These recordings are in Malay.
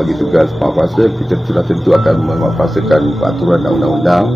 bagi tugas penguasa kita sudah tentu akan menguasakan peraturan dan undang-undang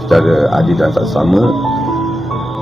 secara adil dan saksama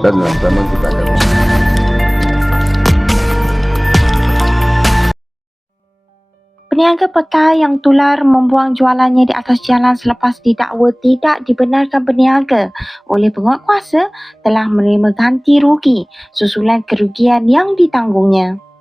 dan dalam zaman kita akan Peniaga peta yang tular membuang jualannya di atas jalan selepas didakwa tidak dibenarkan berniaga oleh penguat kuasa telah menerima ganti rugi susulan kerugian yang ditanggungnya.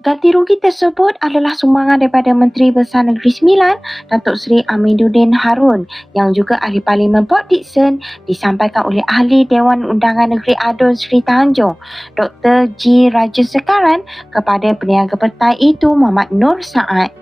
Ganti rugi tersebut adalah sumbangan daripada Menteri Besar Negeri Sembilan, Datuk Seri Aminuddin Harun yang juga Ahli Parlimen Port Dickson disampaikan oleh Ahli Dewan Undangan Negeri Adun Seri Tanjung, Dr. G. Raja Sekaran kepada peniaga petai itu Muhammad Nur Saad.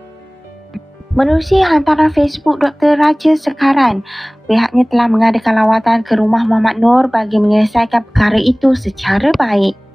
Menerusi hantaran Facebook Dr. Raja Sekaran, pihaknya telah mengadakan lawatan ke rumah Muhammad Nur bagi menyelesaikan perkara itu secara baik.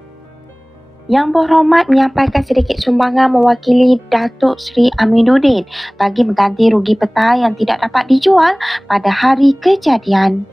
Yang berhormat menyampaikan sedikit sumbangan mewakili Datuk Seri Aminuddin bagi mengganti rugi peta yang tidak dapat dijual pada hari kejadian.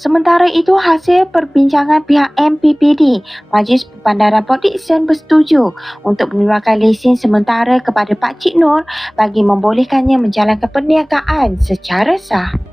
Sementara itu, hasil perbincangan pihak MPPD, Majlis Perbandaran Port Dickson bersetuju untuk mengeluarkan lesen sementara kepada Pak Cik Nur bagi membolehkannya menjalankan perniagaan secara sah.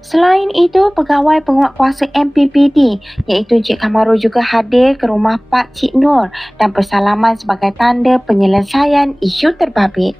Selain itu, pegawai penguat kuasa MPPD iaitu Cik Kamaru juga hadir ke rumah Pak Cik Nur dan bersalaman sebagai tanda penyelesaian isu terbabit.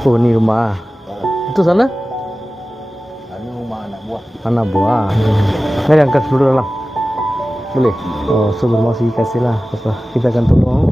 Oh ni rumah Itu sana rumah anak buah. Anak buah. Mari angkat dulu dalam. Boleh? Oh so bermakasih kasih lah. Apa? Kita akan tolong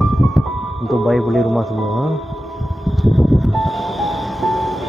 Untuk bayar beli rumah semua.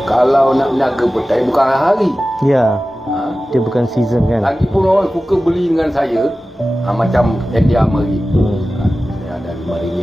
Kalau nak berniaga petai bukan hari Ya. Ha? Dia bukan season kan? Lagipun orang suka beli dengan saya. Ha, Macam Edia Mari hmm. ha, Saya ada RM5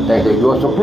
Petai saya jual 10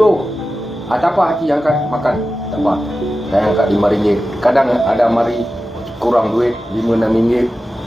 ha, Tak apa hati angkat makan. Tak apa. Saya angkat RM5 Kadang ada mari kurang duit RM5-6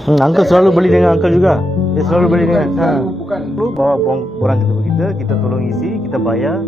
hmm Uncle selalu beli dengan uncle juga Dia selalu beli dengan ha. Bukan Perlu bawa borang, borang kita kita Kita tolong isi Kita bayar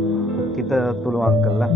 Kita tolong uncle lah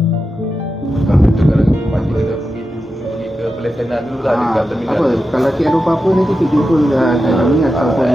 Kalau kita kita pergi pergi ke pelesenan dulu lah Ah, dekat terminal. apa kalau tiada ada apa-apa nanti kita jumpa uh, kami ataupun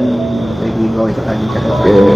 lagi kau cakap Okey.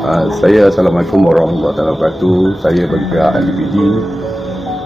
Uh, saya Assalamualaikum warahmatullahi wabarakatuh. Saya bagi pihak LPD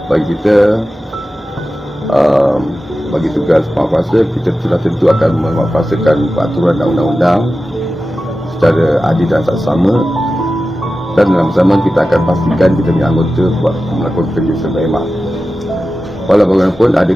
bagi kita um, bagi tugas penguasa kita sudah tentu akan menguasakan peraturan dan undang-undang secara adil dan saksama. Dan dalam zaman kita akan pastikan kita punya anggota buat melakukan kerja sebaik Walau bagaimanapun ada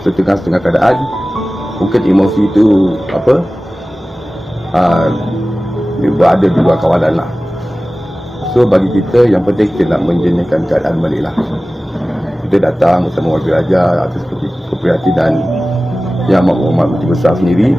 setengah-setengah keadaan mungkin emosi itu apa uh, dia berada di luar kawalan lah. So bagi kita yang penting kita nak menjernihkan keadaan balik lah kita datang bersama wakil raja atas ke- keprihatinan yang amat berhormat Menteri Besar sendiri.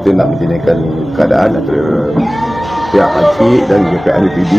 Kita nak menjernihkan keadaan antara pihak pakcik dan juga pihak NPD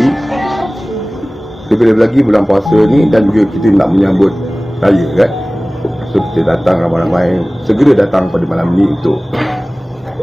lebih-lebih lagi bulan puasa ni dan juga kita nak menyambut raya kan? So kita datang ramai-ramai. Segera datang pada malam ni untuk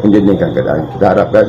menjernihkan keadaan. Kita harapkan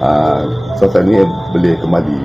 uh, suasana ni boleh kembali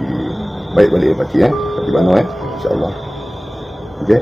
baik balik pakcik eh? Pakcik Bano eh? insyaAllah okey.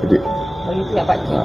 Pakcik Bagi pihak Pak Cik. ha,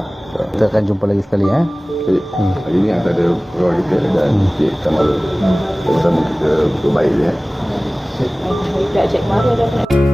Kita akan jumpa lagi sekali eh. Pakcik hari ni antara pegawai kita dan Cik Kamal. Sama-sama kita berbaik ya. Bagi pihak Cik Maru dah.